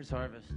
Here's Harvest.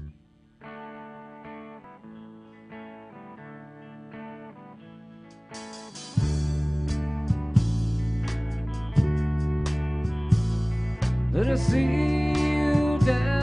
Let us see you down.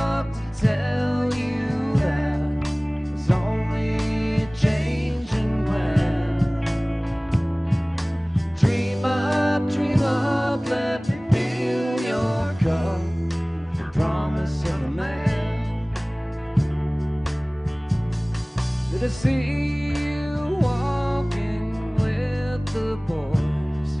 to see you walking with the boys.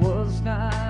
Was not.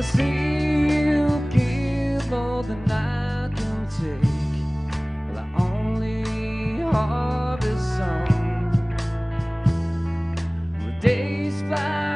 See you give I can take. Only harvest. The days fly.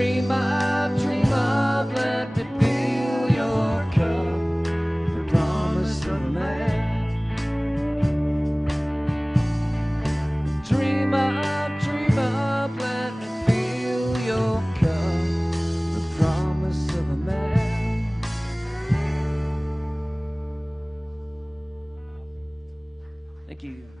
Thank you.